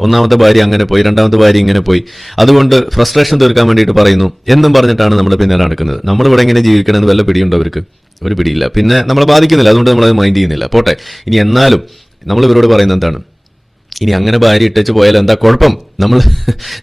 ഒന്നാമത്തെ ഭാര്യ അങ്ങനെ പോയി രണ്ടാമത്തെ ഭാര്യ ഇങ്ങനെ പോയി. അതുകൊണ്ട് ഫ്രസ്ട്രേഷൻ തീർക്കാൻ വേണ്ടിയിട്ട് പറയുന്നു. എന്നും പറഞ്ഞിട്ടാണ് നമ്മുടെ പിന്നെ നടക്കുന്നത്. നമ്മളിവിടെ എങ്ങനെ ജീവിക്കണമെന്ന് വല്ല പിടിയുണ്ടോ അവർക്ക്? ഒരു പിടിയില്ല. പിന്നെ നമ്മളെ ബാധിക്കുന്നില്ല. അതുകൊണ്ട് നമ്മളത് മൈൻഡ് ചെയ്യുന്നില്ല. പോട്ടെ. ഇനി എന്നാലും നമ്മൾ ഇവരോട് പറയുന്നത് എന്താണ്? ഇനി അങ്ങനെ ഭാര്യ ഇട്ടേച്ച് പോയാൽ എന്താ കുഴപ്പം? നമ്മൾ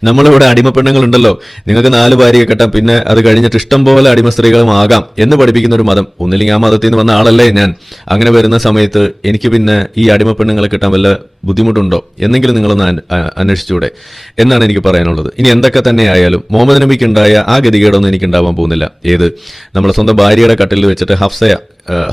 നമ്മളിവിടെ അടിമപ്പെണ്ണുങ്ങളുണ്ടല്ലോ നിങ്ങൾക്ക് നാല് ഭാര്യയെ കെട്ടാം പിന്നെ അത് കഴിഞ്ഞിട്ട് ഇഷ്ടം പോലെ അടിമ സ്ത്രീകളും ആകാം എന്ന് പഠിപ്പിക്കുന്ന ഒരു മതം. ഒന്നില്ലെങ്കിൽ ആ മതത്തിൽ നിന്ന് വന്ന ആളല്ലേ ഞാൻ. അങ്ങനെ വരുന്ന സമയത്ത് എനിക്ക് പിന്നെ ഈ അടിമ പെണ്ണുങ്ങളെ കിട്ടാൻ വല്ല ബുദ്ധിമുട്ടുണ്ടോ? എന്നെങ്കിലും നിങ്ങളൊന്ന് അന്വ- അന്വേഷിച്ചൂടെ. എന്നാണ് എനിക്ക് പറയാനുള്ളത്. ഇനി എന്തൊക്കെ തന്നെ ആയാലും മുഹമ്മദ് നബിക്ക് ഉണ്ടായ ആ ഗതികേടൊന്നും എനിക്ക് ഉണ്ടാവാൻ പോകുന്നില്ല. ഏത്? നമ്മളെ സ്വന്തം ഭാര്യയുടെ കട്ടിൽ വെച്ചിട്ട് ഹഫ്സയ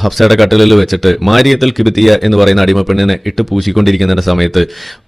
ഹഫ്സയുടെ കട്ടിലിൽ വെച്ചിട്ട് മാരിയത്തിൽ കിബിത്തിയ എന്ന് പറയുന്ന അടിമപ്പെണ്ണിനെ ഇട്ട് പൂശിക്കൊണ്ടിരിക്കുന്ന സമയത്ത്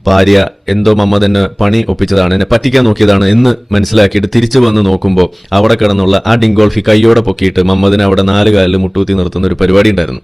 ഭാര്യ എന്തോ മമ്മ തന്നെ പണി ഒപ്പിച്ചതാണ് എന്നെ പറ്റിക്കാൻ നോക്കിയതാണ് എന്ന് മനസ്സിലാക്കിയിട്ട് തിരിച്ചു വന്ന് നോക്കുമ്പോൾ അവിടെ കിടന്നുള്ള ആ ഡിങ്കോൾഫി കൈയോടെ പൊക്കിയിട്ട് മമ്മദിനെ അവിടെ നാല് കാലിൽ മുട്ടൂത്തി നിർത്തുന്ന ഒരു പരിപാടി ഉണ്ടായിരുന്നു.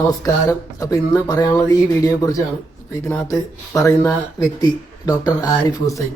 നമസ്കാരം. അപ്പോൾ ഇന്ന് പറയാനുള്ളത് ഈ വീഡിയോയെ കുറിച്ചാണ്. ഇതിനകത്ത് പറയുന്ന വ്യക്തി ഡോക്ടർ ആരിഫ് ഹുസൈൻ.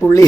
പുള്ളി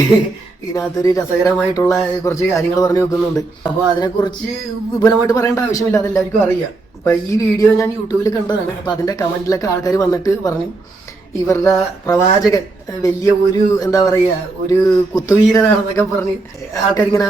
ഇതിനകത്തൊരു രസകരമായിട്ടുള്ള കുറച്ച് കാര്യങ്ങൾ പറഞ്ഞു വെക്കുന്നുണ്ട്. അപ്പോൾ അതിനെക്കുറിച്ച് വിപുലമായിട്ട് പറയേണ്ട ആവശ്യമില്ല അതെല്ലാവർക്കും അറിയാം. അപ്പോൾ ഈ വീഡിയോ ഞാൻ യൂട്യൂബിൽ കണ്ടതാണ്. അപ്പോൾ അതിന്റെ കമന്റിലൊക്കെ ആൾക്കാർ വന്നിട്ട് പറഞ്ഞു ഇവരുടെ പ്രവാചകൻ വലിയ ഒരു എന്താ പറയുക ഒരു കുത്തുവീരനാണെന്നൊക്കെ പറഞ്ഞ് ആൾക്കാരിങ്ങനെ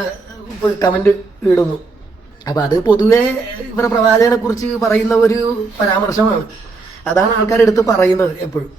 കമന്റ് ഇടുന്നു. അപ്പോൾ അത് പൊതുവേ ഇവരുടെ പ്രവാചകനെക്കുറിച്ച് പറയുന്ന ഒരു പരാമർശമാണ്. അതാണ് ആൾക്കാരെടുത്ത് പറയുന്നത് എപ്പോഴും.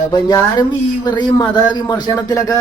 അപ്പൊ ഞാനും ഇവരുടെ ഈ മതവിമർശനത്തിലൊക്കെ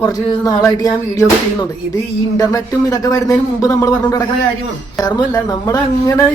കുറച്ച് നാളായിട്ട് ഞാൻ വീഡിയോ ഒക്കെ ചെയ്യുന്നുണ്ട്. ഇത് ഈ ഇന്റർനെറ്റും ഇതൊക്കെ വരുന്നതിന് മുമ്പ് നമ്മൾ പറഞ്ഞുകൊണ്ട് നടക്കുന്ന കാര്യമാണ്. കാരണമല്ല നമ്മൾ അങ്ങനെ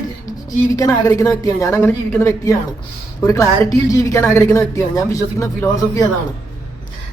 ജീവിക്കാൻ ആഗ്രഹിക്കുന്ന വ്യക്തിയാണ്. ഞാൻ അങ്ങനെ ജീവിക്കുന്ന വ്യക്തിയാണ്. ഒരു ക്ലാരിറ്റിയിൽ ജീവിക്കാൻ ആഗ്രഹിക്കുന്ന വ്യക്തിയാണ്. ഞാൻ വിശ്വസിക്കുന്ന ഫിലോസഫി അതാണ്.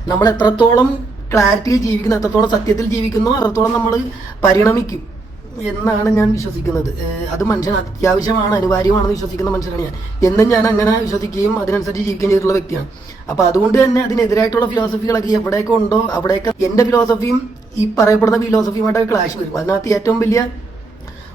നമ്മൾ എത്രത്തോളം ക്ലാരിറ്റിയിൽ ജീവിക്കുന്നു എത്രത്തോളം സത്യത്തിൽ ജീവിക്കുന്നു അത്രത്തോളം നമ്മൾ പരിണമിക്കും. എന്നാണ് ഞാൻ വിശ്വസിക്കുന്നത്. അത് മനുഷ്യൻ അത്യാവശ്യമാണ് അനിവാര്യമാണെന്ന് വിശ്വസിക്കുന്ന മനുഷ്യനാണ് ഞാൻ. എന്നും ഞാൻ അങ്ങനെ വിശ്വസിക്കുകയും അതിനനുസരിച്ച് ജീവിക്കുകയും ചെയ്തിട്ടുള്ള വ്യക്തിയാണ്. അപ്പൊ അതുകൊണ്ട് തന്നെ അതിനെതിരായിട്ടുള്ള ഫിലോസഫികളൊക്കെ എവിടെയൊക്കെ ഉണ്ടോ അവിടെയൊക്കെ എന്റെ ഫിലോസഫിയും ഈ പറയപ്പെടുന്ന ഫിലോസഫിയുമായിട്ടൊക്കെ ക്ലാഷ് വരും. അതിനകത്ത് ഏറ്റവും വലിയ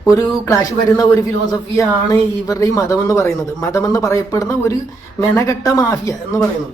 ഒരു ക്ലാഷ് വരുന്ന ഒരു ഫിലോസഫിയാണ് ഇവരുടെ ഈ മതം എന്ന് പറയുന്നത്. മതം എന്ന് പറയപ്പെടുന്ന ഒരു മെനഘട്ട മാഫിയ എന്ന് പറയുന്നത്.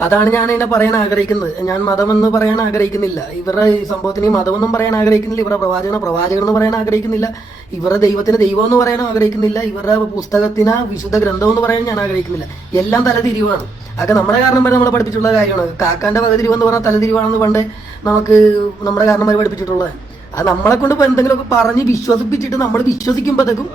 അതാണ് ഞാൻ എന്നെ പറയാൻ ആഗ്രഹിക്കുന്നത്. ഞാൻ മതമെന്ന് പറയാൻ ആഗ്രഹിക്കുന്നില്ല. ഇവരുടെ സംഭവത്തിന് മതമൊന്നും പറയാൻ ആഗ്രഹിക്കുന്നില്ല. ഇവരുടെ പ്രവാചകന പ്രവാചകൻ എന്ന് പറയാൻ ആഗ്രഹിക്കുന്നില്ല. ഇവരുടെ ദൈവത്തിന് ദൈവം എന്ന് പറയാൻ ആഗ്രഹിക്കുന്നില്ല. ഇവരുടെ പുസ്തകത്തിന് വിശുദ്ധ ഗ്രന്ഥം എന്ന് പറയാൻ ഞാൻ ആഗ്രഹിക്കുന്നില്ല. എല്ലാം തലതിരിവാണ്. അതൊക്കെ നമ്മുടെ കാരണന്മാർ നമ്മളെ പഠിപ്പിച്ചിട്ടുള്ള കാര്യമാണ്. കാക്കാന്റെ വകതിരിവ് എന്ന് പറഞ്ഞാൽ തലതിരിവാണെന്ന് പണ്ട് നമുക്ക് നമ്മുടെ കാരണന്മാർ പഠിപ്പിച്ചിട്ടുള്ളത് അത് നമ്മളെ കൊണ്ട് ഇപ്പൊ എന്തെങ്കിലുമൊക്കെ പറഞ്ഞ് വിശ്വസിപ്പിച്ചിട്ട് നമ്മൾ വിശ്വസിക്കുമ്പോഴത്തേക്കും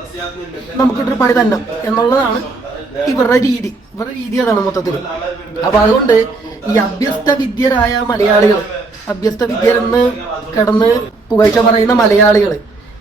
നമുക്കിട്ടൊരു പണി തന്നെ. എന്നുള്ളതാണ് ഇവരുടെ രീതി ഇവരുടെ രീതി അതാണ് മൊത്തത്തിൽ. അപ്പൊ അതുകൊണ്ട് ഈ അഭ്യസ്ത വിദ്യരായ മലയാളികൾ അഭ്യസ്ത വിദ്യരെന്ന് കിടന്ന് പുകഴ്ച പറയുന്ന മലയാളികൾ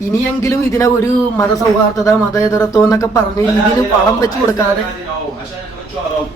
ഇനിയെങ്കിലും ഇതിനെ ഒരു മതസൗഹാർദ്ദത മതേതരത്വം എന്നൊക്കെ പറഞ്ഞ രീതിയിൽ വളം വെച്ച് കൊടുക്കാതെ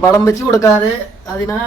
വളം വെച്ച് കൊടുക്കാതെ അതിനെ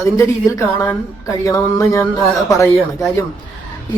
അതിന്റെ രീതിയിൽ കാണാൻ കഴിയണമെന്ന് ഞാൻ പറയുകയാണ്. കാര്യം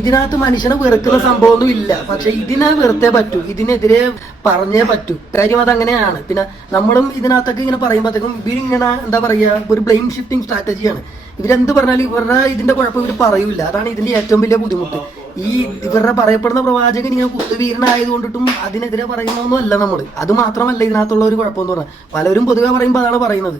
ഇതിനകത്ത് മനുഷ്യനെ വെറുക്കുന്ന സംഭവമൊന്നും ഇല്ല പക്ഷെ ഇതിനെ വെറുത്തേ പറ്റൂ. ഇതിനെതിരെ പറഞ്ഞേ പറ്റൂ. കാര്യം അതങ്ങനെയാണ്. പിന്നെ നമ്മളും ഇതിനകത്തൊക്കെ ഇങ്ങനെ പറയുമ്പോഴത്തേക്കും ഇവരിങ്ങനെ എന്താ പറയുക ഒരു ബ്ലെയിം ഷിഫ്റ്റിംഗ് സ്ട്രാറ്റജിയാണ് ഇവരെന്ത് പറഞ്ഞാലും ഇവരുടെ ഇതിന്റെ കുഴപ്പം ഇവർ പറയൂല. അതാണ് ഇതിന്റെ ഏറ്റവും വലിയ ബുദ്ധിമുട്ട്. ഈ ഇവരുടെ പറയപ്പെടുന്ന പ്രവാചകൻ ഇങ്ങനെ കുത്തുവീരനായതുകൊണ്ടിട്ടും അതിനെതിരെ പറയുന്നൊന്നും അല്ല നമ്മൾ അത് മാത്രമല്ല ഇതിനകത്തുള്ള ഒരു കുഴപ്പം എന്ന് പറഞ്ഞാൽ. പലരും പൊതുവെ പറയുമ്പോൾ അതാണ് പറയുന്നത്.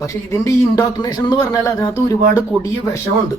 പക്ഷെ ഇതിന്റെ ഈ ഇൻഡോക്ട്രിനേഷൻ എന്ന് പറഞ്ഞാൽ അതിനകത്ത് ഒരുപാട് കൊടിയ വിഷമുണ്ട്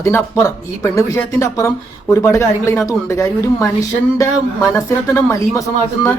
അതിനപ്പുറം ഈ പെണ്ണ് വിഷയത്തിന്റെ അപ്പുറം ഒരുപാട് കാര്യങ്ങൾ ഇതിനകത്ത് ഉണ്ട്. കാര്യം ഒരു മനുഷ്യന്റെ മനസ്സിനെ തന്നെ മലീമസമാക്കുന്ന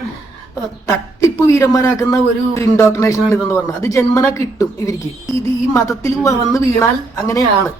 തട്ടിപ്പ് വീരന്മാരാക്കുന്ന ഒരു ഇൻഡോക്ട്രിനേഷൻ ആണ് ഇതെന്ന് പറഞ്ഞത്. അത് ജന്മന കിട്ടും ഇവർക്ക്. ഇത് ഈ മതത്തിൽ വന്ന് വീണാൽ അങ്ങനെയാണ്.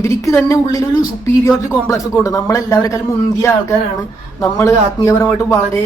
ഇവർക്ക് തന്നെ ഉള്ളിലൊരു സുപ്പീരിയോറിറ്റി കോംപ്ലക്സ് ഒക്കെ ഉണ്ട്. നമ്മളെല്ലാവരെക്കാളും മുന്തിയ ആൾക്കാരാണ്. നമ്മൾ ആത്മീയപരമായിട്ട് വളരെ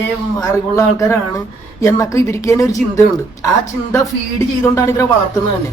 അറിവുള്ള ആൾക്കാരാണ് എന്നൊക്കെ ഇവർക്ക് തന്നെ ഒരു ചിന്തയുണ്ട്. ആ ചിന്ത ഫീഡ് ചെയ്തുകൊണ്ടാണ് ഇവരെ വളർത്തുന്നത് തന്നെ.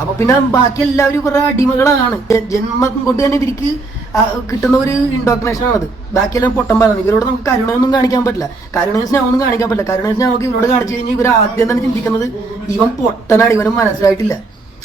അപ്പൊ പിന്നെ ബാക്കി എല്ലാവരും കുറെ അടിമകളാണ്. ജന്മം കൊണ്ട് തന്നെ ഇവർക്ക് കിട്ടുന്ന ഒരു ഇൻഡോക്ട്രിനേഷൻ ആണത്. ബാക്കിയെല്ലാം പൊട്ടം പൊട്ടന്മാരാണ് ഇവരോട് നമുക്ക് കരുണയൊന്നും കാണിക്കാൻ പറ്റില്ല. കരുണയും സ്നേഹമൊന്നും കാണിക്കാൻ പറ്റില്ല. കരുണയും സ്നേഹമൊക്കെ ഇവരോട് കാണിച്ചു കഴിഞ്ഞാൽ ഇവർ ആദ്യം തന്നെ ചിന്തിക്കുന്നത് ഇവൻ പൊട്ടനാണ് ഇവനും മനസ്സിലായിട്ടില്ല.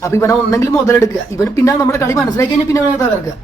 അപ്പൊ ഇവനെ ഒന്നെങ്കിലും മുതലെടുക്കുക. ഇവൻ പിന്നെ നമ്മുടെ കളി മനസ്സിലാക്കി കഴിഞ്ഞാൽ പിന്നെ ഇവനെ തകർക്കുക.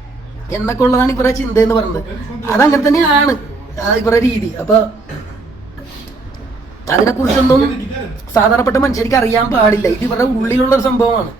എന്നൊക്കെ ഉള്ളതാണ് ഇവരുടെ ചിന്ത എന്ന് പറയുന്നത്. അതങ്ങനെ തന്നെയാണ് ഇവരുടെ രീതി. അപ്പൊ അതിനെക്കുറിച്ചൊന്നും സാധാരണപ്പെട്ട മനുഷ്യർക്ക് അറിയാൻ പാടില്ല. ഇത് ഇവരുടെ ഉള്ളിലുള്ള ഒരു സംഭവമാണ്.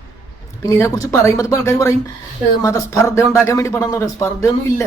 പിന്നെ ഇതിനെക്കുറിച്ച് പറയുമ്പോൾ ഇപ്പോൾ ആൾക്കാർ പറയും മതസ്പർദ്ധ ഉണ്ടാക്കാൻ വേണ്ടി പണം പറയും സ്പർദ്ധയൊന്നും ഇല്ല.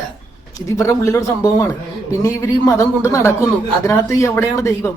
ഇത് ഇവരുടെ ഉള്ളിലൊരു സംഭവമാണ്. പിന്നെ ഇവർ മതം കൊണ്ട് നടക്കുന്നു. അതിനകത്ത് എവിടെയാണ് ദൈവം?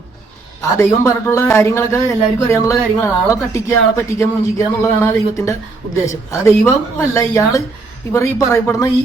ആ ദൈവം പറഞ്ഞിട്ടുള്ള കാര്യങ്ങളൊക്കെ എല്ലാവർക്കും അറിയാവുന്ന കാര്യങ്ങളാണ്. ആളെ തട്ടിക്കുക ആളെ പറ്റിക്കുക മുഞ്ചിക്കുക എന്നുള്ളതാണ് ആ ദൈവത്തിന്റെ ഉദ്ദേശം. ആ ദൈവം അല്ല ഇയാൾ ഇവർ ഈ പറയപ്പെടുന്ന ഈ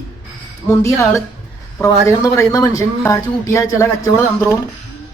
മുന്തിയ ആൾ. പ്രവാചകൻ എന്ന് പറയുന്ന മനുഷ്യൻ കാഴ്ച കൂട്ടിയ ചില കച്ചവട തന്ത്രവും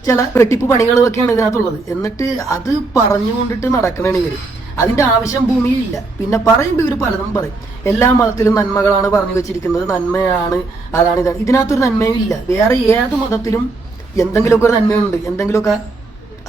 ചില വെട്ടിപ്പ് പണികളും ഒക്കെയാണ് ഇതിനകത്തുള്ളത്. എന്നിട്ട് അത് പറഞ്ഞുകൊണ്ടിട്ട് നടക്കണേണ് ഇവർ. അതിന്റെ ആവശ്യം ഭൂമിയിലില്ല. പിന്നെ പറയുമ്പോൾ ഇവർ പലതും പറയും. എല്ലാ മതത്തിലും നന്മകളാണ് പറഞ്ഞു വെച്ചിരിക്കുന്നത്. നന്മയാണ് അതാണ് ഇതാണ്. ഇതിനകത്തൊരു നന്മയും ഇല്ല. വേറെ ഏത് മതത്തിലും എന്തെങ്കിലുമൊക്കെ ഒരു നന്മയുണ്ട്. എന്തെങ്കിലുമൊക്കെ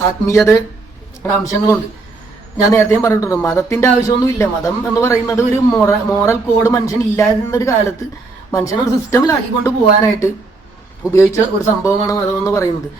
ആത്മീയത അംശങ്ങളുണ്ട് ഞാൻ നേരത്തെയും പറഞ്ഞിട്ടുണ്ട് മതത്തിന്റെ ആവശ്യമൊന്നും ഇല്ല മതം എന്ന് പറയുന്നത് ഒരു മൊറ മോറൽ കോഡ് മനുഷ്യൻ ഇല്ലാതിരുന്ന ഒരു കാലത്ത് മനുഷ്യനെ ഒരു സിസ്റ്റമിലാക്കിക്കൊണ്ട് പോകാനായിട്ട് ഉപയോഗിച്ച ഒരു സംഭവമാണ് മതം എന്ന് പറയുന്നത്.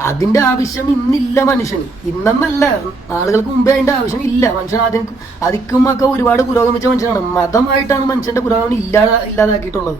അതിന്റെ ആവശ്യം ഇന്നില്ല മനുഷ്യന് ഇന്നെന്നല്ല ആളുകൾക്ക് മുമ്പേ അതിന്റെ ആവശ്യം ഇല്ല. മനുഷ്യൻ ആദ്യം അതിക്കും ഒക്കെ ഒരുപാട് പുരോഗമിച്ച മനുഷ്യനാണ്. മതമായിട്ടാണ് മനുഷ്യന്റെ പുരോഗമനം ഇല്ലാതെ ഇല്ലാതാക്കിയിട്ടുള്ളത്.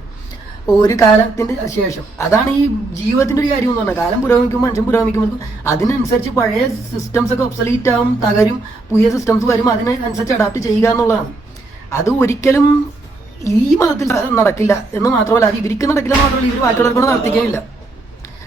ഒരു കാലത്തിന്റെ ശേഷം. അതാണ് ഈ ജീവിതത്തിന്റെ ഒരു കാര്യം എന്ന് പറഞ്ഞാൽ കാലം പുരോഗമിക്കുമ്പോൾ മനുഷ്യൻ പുരോഗമിക്കുമ്പോൾ അതിനനുസരിച്ച് പഴയ സിസ്റ്റംസ് ഒക്കെ ഒബ്സലീറ്റ് ആവും തകരും പുതിയ സിസ്റ്റംസ് വരും. അതിനനുസരിച്ച് അഡാപ്റ്റ് ചെയ്യുക എന്നുള്ളതാണ്. അത് ഒരിക്കലും ഈ മതത്തിൽ നടക്കില്ല എന്ന് മാത്രമല്ല. അത് ഇവർക്ക് നടക്കില്ല മാത്രമല്ല. ഇവർ ബാക്കിയുള്ളവർക്ക് കൂടെ നടത്തിക്കുകയില്ല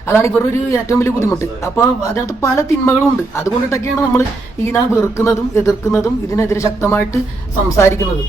അതാണ് ഇവരുടെ ഒരു ഏറ്റവും വലിയ ബുദ്ധിമുട്ട്. അപ്പോൾ അതിനകത്ത് പല തിന്മകളും ഉണ്ട് അതുകൊണ്ടിട്ടൊക്കെയാണ് നമ്മൾ ഇതിനെ വെറുക്കുന്നതും എതിർക്കുന്നതും ഇതിനെതിരെ ശക്തമായിട്ട് സംസാരിക്കുന്നതും.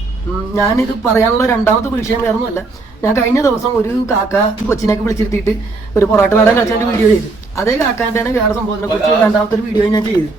ഞാനിത് പറയാനുള്ള രണ്ടാമത്തെ വിഷയം വേറെ ഒന്നുമല്ല ഞാൻ കഴിഞ്ഞ ദിവസം ഒരു കാക്ക കൊച്ചിനൊക്കെ വിളിച്ചിരുത്തിയിട്ട് ഒരു പൊറാട്ട നാടൻ കളിച്ചതിന്റെ വീഡിയോ ചെയ്തു. അതേ കാക്കാന്റെ വേറെ സംഭവത്തിനെ കുറിച്ച് രണ്ടാമത്തെ ഒരു വീഡിയോ ഞാൻ ചെയ്തു.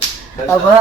അപ്പൊ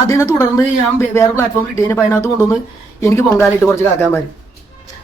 അതിനെ തുടർന്ന് ഞാൻ വേറെ പ്ലാറ്റ്ഫോമിൽ ഇട്ട്. കഴിഞ്ഞപ്പോൾ അതിനകത്ത് കൊണ്ടുവന്ന് എനിക്ക് പൊങ്കാലിട്ട് കുറച്ച് കാക്കാന്മാർ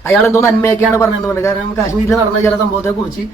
അയാൾ എന്തോ നന്മയൊക്കെയാണ് പറഞ്ഞത് പറഞ്ഞത് കാരണം കാശ്മീരിൽ നടന്ന ചില സംഭവത്തെ കുറിച്ച്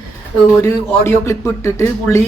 ഒരു ഓഡിയോ ക്ലിപ്പ് ഇട്ടിട്ട് പുള്ളി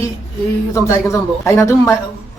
സംസാരിക്കുന്ന സംഭവം. അതിനകത്ത്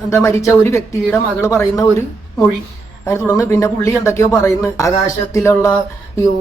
എന്താ മരിച്ച ഒരു വ്യക്തിയുടെ മകൾ പറയുന്ന ഒരു മൊഴി. അതിനെ തുടർന്ന് പിന്നെ പുള്ളി എന്തൊക്കെയോ പറയുന്നു. ആകാശത്തിലുള്ള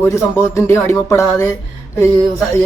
ഒരു സംഭവത്തിന്റെ അടിമപ്പെടാതെ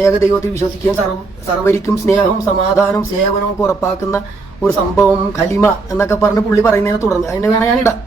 ഏകദൈവത്തിൽ വിശ്വസിക്കുകയും സർവ സർവരിക്കും സ്നേഹവും സമാധാനവും സേവനവും ഒക്കെ ഉറപ്പാക്കുന്ന ഒരു സംഭവം കലിമ എന്നൊക്കെ പറഞ്ഞ് പുള്ളി പറയുന്നതിനെ തുടർന്ന്. അതിന് വേണം ഞാൻ ഇടാം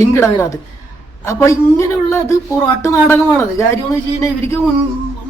ലിങ്ക് ഇടാം അതിനകത്ത് അപ്പൊ ഇങ്ങനെയുള്ള അത് പൊറാട്ട് നാടകമാണത് കാര്യം എന്ന് വെച്ച് കഴിഞ്ഞാൽ ഇവർക്ക്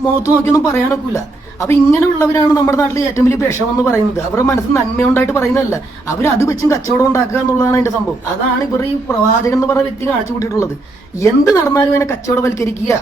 മുഖത്ത് നോക്കിയൊന്നും പറയാനൊക്കില്ല അപ്പൊ ഇങ്ങനെയുള്ളവരാണ് നമ്മുടെ നാട്ടിൽ ഏറ്റവും വലിയ വിഷം എന്ന് പറയുന്നത്. അവരുടെ മനസ്സ് നന്മയുണ്ടായിട്ട് പറയുന്നതല്ല. അവർ അത് വെച്ചും കച്ചവടം ഉണ്ടാക്കുക എന്നുള്ളതാണ് അതിന്റെ സംഭവം. അതാണ് ഇവർ ഈ പ്രവാചകൻ എന്ന് പറഞ്ഞ വ്യക്തി കാണിച്ചു കൂട്ടിയിട്ടുള്ളത്. എന്ത് നടന്നാലും അതിനെ കച്ചവടവൽക്കരിക്കുക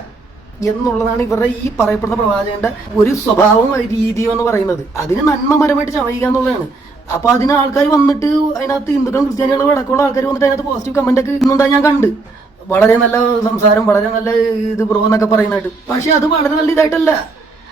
എന്നുള്ളതാണ് ഇവരുടെ ഈ പറയപ്പെടുന്ന പ്രവാചകന്റെ ഒരു സ്വഭാവം രീതിയോ എന്ന് പറയുന്നത്. അതിന് നന്മപരമായിട്ട് ചമയിക്കുക എന്നുള്ളതാണ്. അപ്പൊ അതിന് ആൾക്കാർ വന്നിട്ട് അതിനകത്ത് ഹിന്ദുക്കളും ക്രിസ്ത്യാനികളും അടക്കമുള്ള ആൾക്കാർ വന്നിട്ട് അതിനകത്ത് പോസിറ്റീവ് കമന്റ് ഒക്കെ ഇന്നുണ്ടായി ഞാൻ കണ്ട്. വളരെ നല്ല സംസാരം വളരെ നല്ല ഇത് ബ്രോ എന്നൊക്കെ പറയുന്നതായിട്ട്. പക്ഷെ അത് വളരെ നല്ല ഇതായിട്ടല്ല.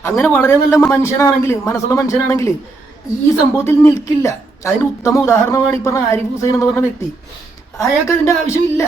അങ്ങനെ വളരെ നല്ല മനുഷ്യനാണെങ്കിൽ മനസ്സുള്ള മനുഷ്യനാണെങ്കിൽ ഈ സംഭവത്തിൽ നിൽക്കില്ല. അതിന് ഉത്തമ ഉദാഹരണമാണ് ഈ പറഞ്ഞ ആരിഫ് ഹുസൈൻ എന്ന് പറഞ്ഞ വ്യക്തി. അയാൾക്ക് അതിന്റെ ആവശ്യമില്ല.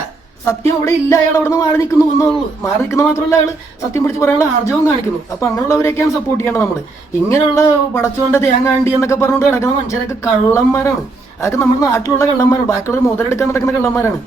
സത്യം അവിടെ ഇല്ല അയാൾ അവിടെ നിന്ന് മാറി നിൽക്കുന്നു എന്നുള്ളൂ മാറി നിൽക്കുന്ന മാത്രമല്ല അയാൾ സത്യം പിടിച്ച് പറയാനുള്ള ആർജവം കാണിക്കുന്നു. അപ്പൊ അങ്ങനെയുള്ളവരെയൊക്കെയാണ് സപ്പോർട്ട് ചെയ്യേണ്ടത് നമ്മൾ ഇങ്ങനെയുള്ള പടച്ചുകൊണ്ട് തേങ്ങാണ്ടി എന്നൊക്കെ പറഞ്ഞുകൊണ്ട് കിടക്കുന്ന മനുഷ്യരൊക്കെ കള്ളന്മാരാണ്. അതൊക്കെ നമ്മുടെ നാട്ടിലുള്ള കള്ളന്മാരാണ്. ബാക്കിയുള്ളവർ മുതലെടുക്കാൻ നടക്കുന്ന കള്ളന്മാരാണ്.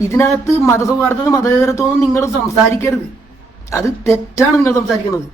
ഇതിനകത്ത് മതസൗഹാർദ്ദത മതേതരത്വം നിങ്ങൾ സംസാരിക്കരുത്. അത് തെറ്റാണ് നിങ്ങൾ സംസാരിക്കുന്നത്.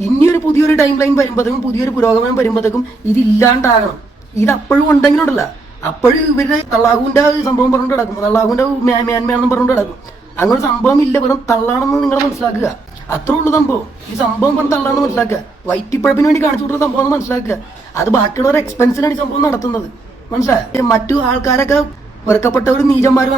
ഇനിയൊരു പുതിയൊരു ടൈം ലൈൻ വരുമ്പോഴത്തേക്കും പുതിയൊരു പുരോഗമനം വരുമ്പോഴത്തേക്കും ഇതില്ലാണ്ടാകണം ഇത് അപ്പോഴും ഉണ്ടെങ്കിലും ഉണ്ടല്ല അപ്പോഴും ഇവരുടെ തള്ളാഹുവിന്റെ സംഭവം പറഞ്ഞിട്ട് കിടക്കും തള്ളാഹുവിന്റെ മേന്മയാണെന്ന് പറഞ്ഞിട്ട് കിടക്കും അങ്ങനെ സംഭവം ഇല്ല. വെറും തള്ളാണെന്ന് നിങ്ങൾ മനസ്സിലാക്കുക. അത്രേ ഉള്ളൂ സംഭവം. ഈ സംഭവം പറഞ്ഞ് തള്ളാന്ന് മനസ്സിലാക്കുക. വൈറ്റിപ്പഴപ്പിന് വേണ്ടി കാണിച്ചു കൊടുക്കുന്ന സംഭവം മനസ്സിലാക്കുക. അത് ബാക്കിയുള്ളവരുടെ എക്സ്പെൻസിനാണ് ഈ സംഭവം നടത്തുന്നത്. മനസ്സിലായി? മറ്റു ആൾക്കാരൊക്കെ വെറുക്കപ്പെട്ട ഒരു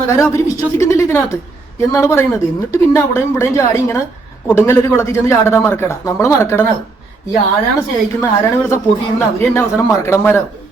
കാരണം അവർ വിശ്വസിക്കുന്നില്ല ഇതിനകത്ത്. എന്നാണ് പറയുന്നത്. എന്നിട്ട് പിന്നെ അവിടെയും ഇവിടെയും ചാടി ഇങ്ങനെ കൊടുങ്ങലൊരു കുളത്തിൽ ചെന്ന് ചാടാൻ മറക്കട നമ്മൾ മറക്കടനാകും ഈ ആരാണ് സ്നേഹിക്കുന്നത് ആരാണ് ഇവർ സപ്പോർട്ട് ചെയ്യുന്നത്? അവർ തന്നെ അവസാനം മറക്കടന്മാരാവും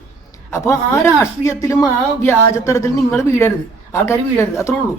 അപ്പൊ ആ രാഷ്ട്രീയത്തിലും ആ വ്യാജത്തരത്തിലും നിങ്ങൾ വീഴരുത്. ആൾക്കാർ വീഴരുത്. അത്രേ ഉള്ളൂ.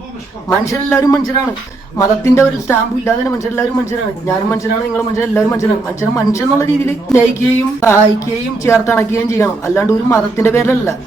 മനുഷ്യരെല്ലാവരും മനുഷ്യരാണ്. മതത്തിന്റെ ഒരു സ്റ്റാമ്പ് ഇല്ലാതെ തന്നെ മനുഷ്യരെല്ലാവരും മനുഷ്യരാണ്. ഞാനും മനുഷ്യനാണ് നിങ്ങൾ മനുഷ്യർ എല്ലാവരും മനുഷ്യരാണ്. മനുഷ്യർ മനുഷ്യൻ എന്നുള്ള രീതിയിൽ സ്നേഹിക്കുകയും സഹായിക്കുകയും ചേർത്തണക്കുകയും ചെയ്യണം. അല്ലാണ്ട് ഒരു മതത്തിന്റെ പേരിലല്ല.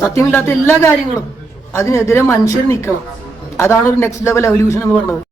സത്യമില്ലാത്ത എല്ലാ കാര്യങ്ങളും അതിനെതിരെ മനുഷ്യർ നിൽക്കണം. അതാണ് ഒരു നെക്സ്റ്റ് ലെവൽ എവല്യൂഷൻ എന്ന് പറയുന്നത്